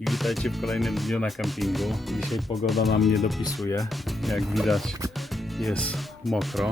i witajcie w kolejnym dniu na kempingu. Dzisiaj pogoda nam nie dopisuje. Jak widać jest mokro.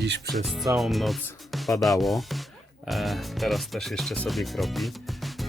Dziś przez całą noc padało. E, teraz też jeszcze sobie kropi.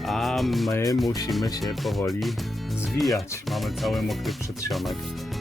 A my musimy się powoli zwijać. Mamy cały mokry przedsionek.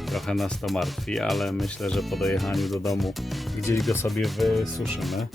Trochę nas to martwi, ale myślę, że po dojechaniu do domu gdzieś go sobie wysuszymy.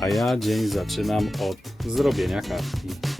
A ja dzień zaczynam od zrobienia kawki.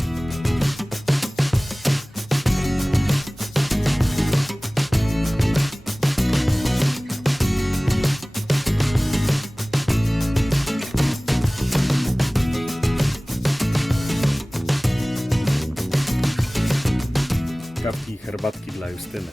Herbatki dla Justyny.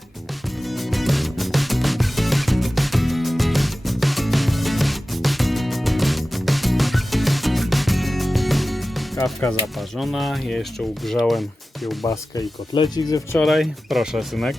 Kawka zaparzona. Ja jeszcze ugrzałem kiełbaskę i kotlecik ze wczoraj. Proszę, synek.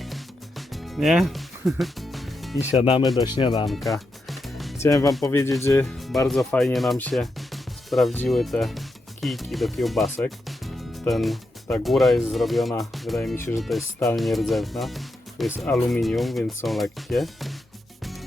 Nie? I siadamy do śniadanka. Chciałem Wam powiedzieć, że bardzo fajnie nam się sprawdziły te kijki do kiełbasek. Ten, ta góra jest zrobiona, wydaje mi się, że to jest stal nierdzewna. To jest aluminium, więc są lekkie.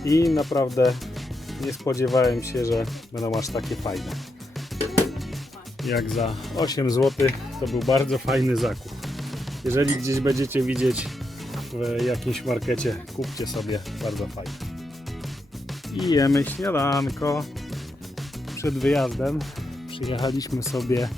I naprawdę nie spodziewałem się, że będą aż takie fajne jak za 8 zł to był bardzo fajny zakup. Jeżeli gdzieś będziecie widzieć w jakimś markecie, kupcie sobie bardzo fajne. I jemy śniadanko. Przed wyjazdem przyjechaliśmy sobie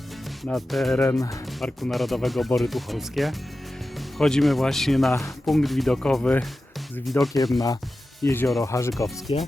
na teren Parku Narodowego Bory Tucholskie. Wchodzimy właśnie na punkt widokowy z widokiem na jezioro Harzykowskie.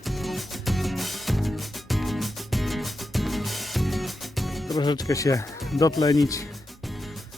troszeczkę się dotlenić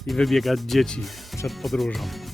i wybiegać dzieci przed podróżą.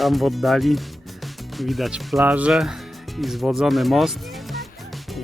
Tam w oddali widać plażę i zwodzony most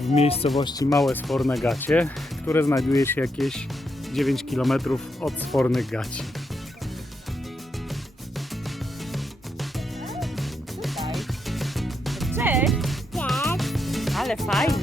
w miejscowości Małe Sforne Gacie, które znajduje się jakieś 9 km od Sfornych Gaci. Cześć, Ale fajnie.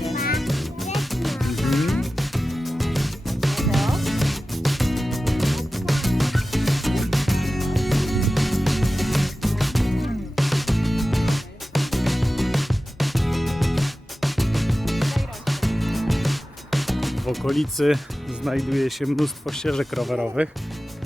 Okolicy znajduje się mnóstwo ścieżek rowerowych,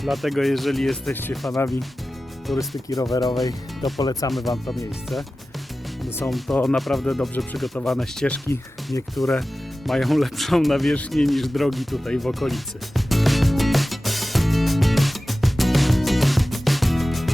dlatego jeżeli jesteście fanami turystyki rowerowej, to polecamy Wam to miejsce. Są to naprawdę dobrze przygotowane ścieżki, niektóre mają lepszą nawierzchnię niż drogi tutaj w okolicy.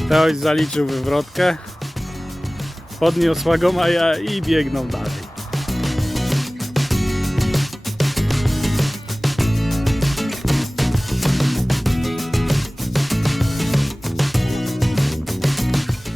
Ktoś zaliczył wywrotkę, podniosła go Maja i biegną dalej.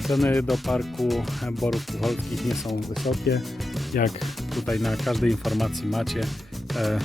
Ceny do parku Borów Tucholskich nie są wysokie. Jak tutaj na każdej informacji macie, e,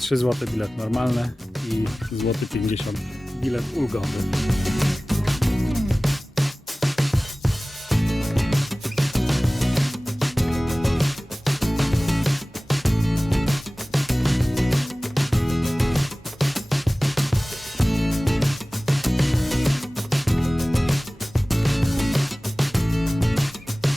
3 zł bilet normalny i złoty 50 zł bilet ulgowy.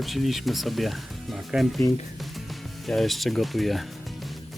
Wróciliśmy sobie na kemping. Ja jeszcze gotuję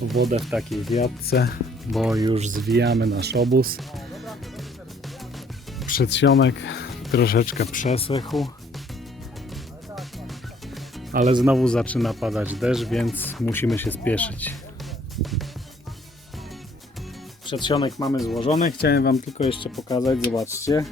wodę w takiej wiatce, bo już zwijamy nasz obóz. Przedsionek troszeczkę przesechł, ale znowu zaczyna padać deszcz, więc musimy się spieszyć. Przedsionek mamy złożony. Chciałem Wam tylko jeszcze pokazać, zobaczcie.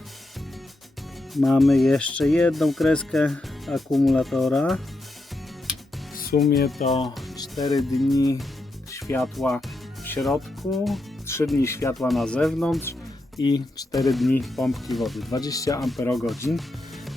Mamy jeszcze jedną kreskę akumulatora. W sumie to 4 dni światła w środku, 3 dni światła na zewnątrz i 4 dni pompki wody. 20 amperogodzin.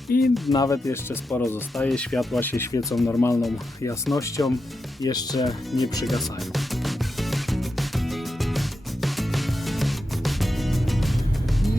I nawet jeszcze sporo zostaje. Światła się świecą normalną jasnością, jeszcze nie przygasają.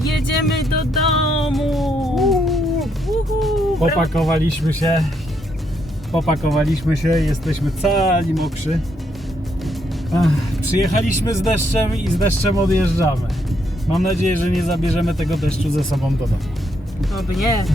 Jedziemy do domu! Uhu, Popakowaliśmy się. Popakowaliśmy się, jesteśmy cali mokrzy. Ach, przyjechaliśmy z deszczem i z deszczem odjeżdżamy. Mam nadzieję, że nie zabierzemy tego deszczu ze sobą do domu. Oby nie.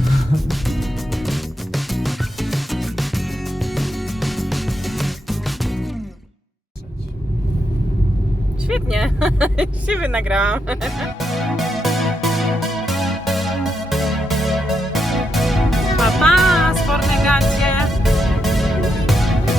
Świetnie. Siebie nagrałam.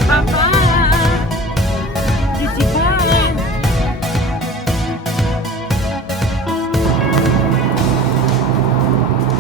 Papa. Dzieci, bye.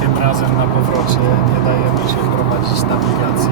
Tym razem na powrocie nie dajemy się prowadzić nawigacji.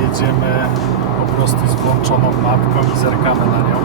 Jedziemy po prostu z włączoną mapką i zerkamy na nią.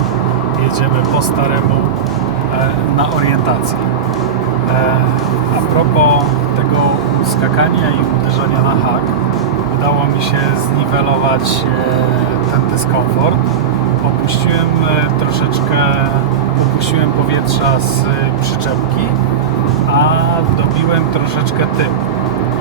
Jedziemy po staremu e, na orientację. E, a propos tego skakania i uderzania na hak, udało mi się zniwelować e, ten dyskomfort. Opuściłem e, troszeczkę, opuściłem powietrza z e, przyczepki, a dobiłem troszeczkę tył.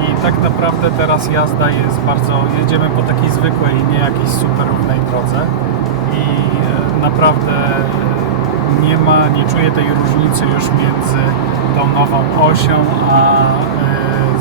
I tak naprawdę teraz jazda jest bardzo. Jedziemy po takiej zwykłej, nie jakiejś super równej drodze. I naprawdę nie ma, nie czuję tej różnicy już między tą nową osią a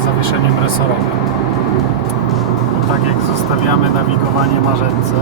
zawieszeniem resorowym. Tak jak zostawiamy nawigowanie marzence,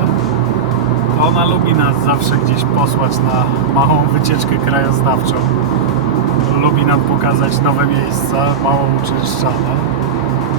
to ona lubi nas zawsze gdzieś posłać na małą wycieczkę krajoznawczą lubi nam pokazać nowe miejsca, mało uczęszczane.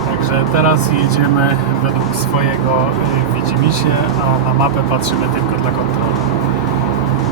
Także teraz jedziemy według swojego y, widzimisię, a na mapę patrzymy tylko dla kontroli.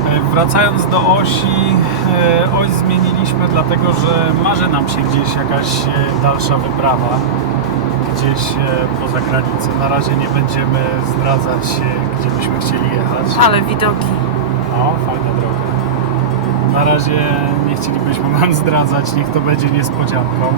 E, Wracając do osi, e, oś zmieniliśmy dlatego, że marzy nam się gdzieś jakaś dalsza wyprawa, gdzieś e, poza granicę. Na razie nie będziemy zdradzać, e, gdzie byśmy chcieli jechać. Ale widoki. No, fajna droga. Na razie nie chcielibyśmy Wam zdradzać, niech to będzie niespodzianką.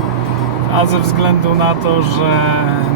A ze względu na to, że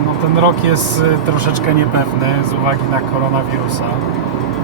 no, ten rok jest y, troszeczkę niepewny z uwagi na koronawirusa.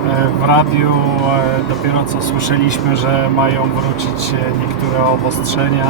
E, W radiu e, dopiero co słyszeliśmy, że mają wrócić e, niektóre obostrzenia.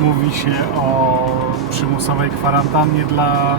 Mówi się o przymusowej kwarantannie dla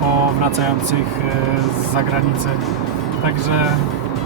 powracających e, z zagranicy. Także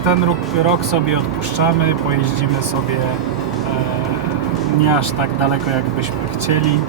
ten rok, sobie odpuszczamy, pojeździmy sobie e, nie aż tak daleko, jakbyśmy chcieli,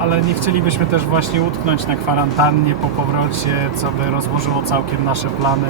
ale nie chcielibyśmy też właśnie utknąć na kwarantannie po powrocie, co by rozłożyło całkiem nasze plany.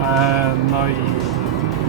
E, no i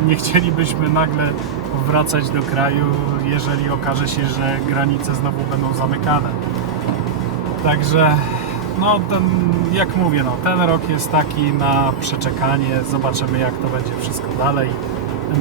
nie chcielibyśmy nagle wracać do kraju, jeżeli okaże się, że granice znowu będą zamykane. Także, no ten, jak mówię, no, ten rok jest taki na przeczekanie. Zobaczymy, jak to będzie wszystko dalej.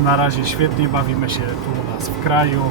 Na razie świetnie bawimy się tu u nas w kraju.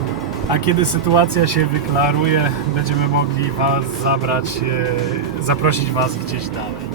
A kiedy sytuacja się wyklaruje, będziemy mogli Was zabrać, e, zaprosić Was gdzieś dalej.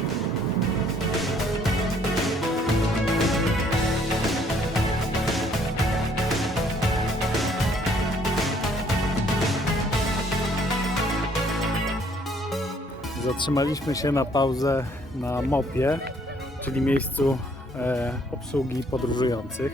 Zatrzymaliśmy się na pauzę na MOPie, czyli miejscu e, obsługi podróżujących.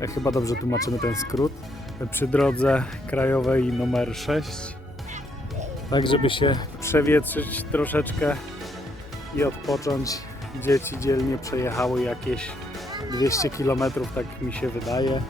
E, chyba dobrze tłumaczymy ten skrót. E, przy drodze krajowej numer 6. Tak, żeby się przewietrzyć troszeczkę i odpocząć. Dzieci dzielnie przejechały jakieś 200 km, tak mi się wydaje.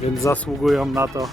Więc zasługują na to,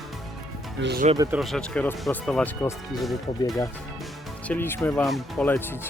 żeby troszeczkę rozprostować kostki, żeby pobiegać chcieliśmy Wam polecić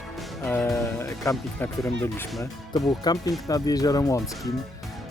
e, camping, na którym byliśmy. To był camping nad Jeziorem Łąckim.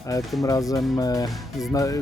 E, tym razem e,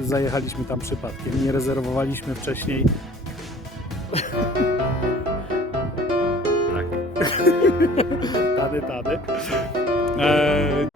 zajechaliśmy tam przypadkiem. Nie rezerwowaliśmy wcześniej. tak. tady, tady. E,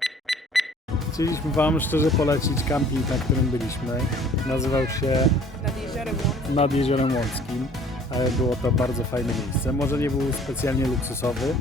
chcieliśmy Wam szczerze polecić camping, na którym byliśmy. Nazywał się Nad jeziorem Łąckim. nad Jeziorem Łąckim. E, Było to bardzo fajne miejsce. Może nie był specjalnie luksusowy,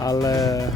ale e,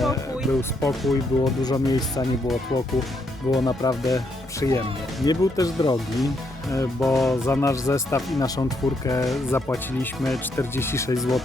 Był spokój. był spokój, było dużo miejsca, nie było tłoku. Było naprawdę przyjemnie. Nie był też drogi, e, bo za nasz zestaw i naszą czwórkę zapłaciliśmy 46 zł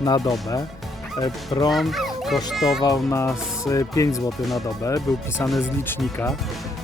na dobę. E, Prąd kosztował nas e, 5 zł na dobę, był pisany z licznika.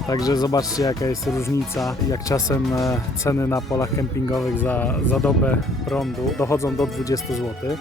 Także zobaczcie jaka jest różnica, jak czasem e, ceny na polach kempingowych za, za dobę prądu dochodzą do 20 zł,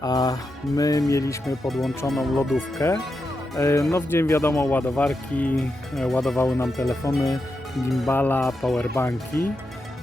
a my mieliśmy podłączoną lodówkę. E, No w dzień wiadomo ładowarki, e, ładowały nam telefony, gimbala, powerbanki,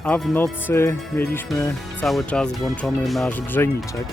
a w nocy mieliśmy cały czas włączony nasz grzejniczek,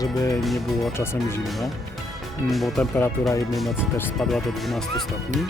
żeby nie było czasem zimno, bo temperatura jednej nocy też spadła do 12 stopni.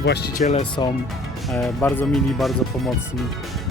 Właściciele są e, bardzo mili, bardzo pomocni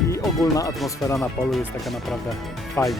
i ogólna atmosfera na polu jest taka naprawdę fajna.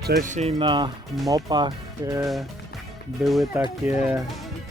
Wcześniej na mopach e, były takie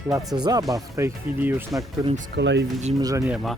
place zabaw. W tej chwili już na którymś z kolei widzimy, że nie ma.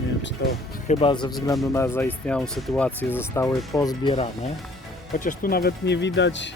Nie wiem, czy to chyba ze względu na zaistniałą sytuację zostały pozbierane. Chociaż tu nawet nie widać,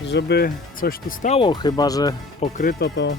żeby coś tu stało, chyba że pokryto to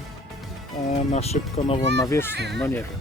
e, na szybko nową nawierzchnią. No nie wiem.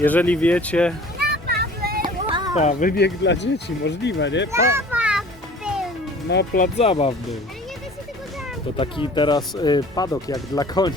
Jeżeli wiecie, pa, wybieg dla dzieci, możliwe, nie? Pa, no plac zabaw był. To taki teraz y, padok jak dla koni.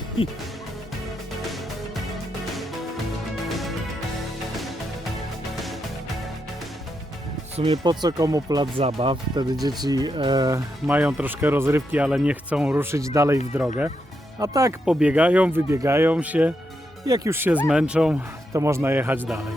Sumie po co komu plac zabaw? Wtedy dzieci e, mają troszkę rozrywki, ale nie chcą ruszyć dalej w drogę. A tak pobiegają, wybiegają się. Jak już się zmęczą, to można jechać dalej.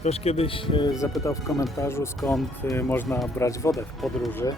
Ktoś kiedyś e, zapytał w komentarzu, skąd e, można brać wodę w podróży.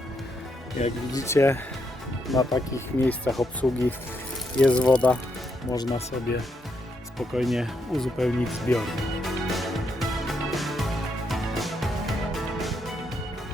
Jak widzicie, na takich miejscach obsługi jest woda. Można sobie spokojnie uzupełnić zbiornik.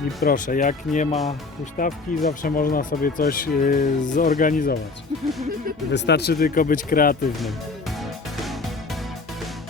I proszę, jak nie ma huśtawki, zawsze można sobie coś e, zorganizować. Wystarczy tylko być kreatywnym.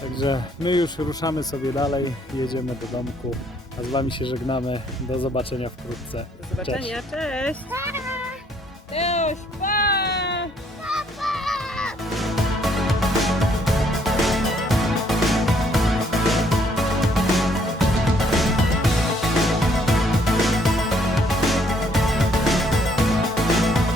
Także my już ruszamy sobie dalej, jedziemy do domku, a z Wami się żegnamy. Do zobaczenia wkrótce. Do zobaczenia, cześć!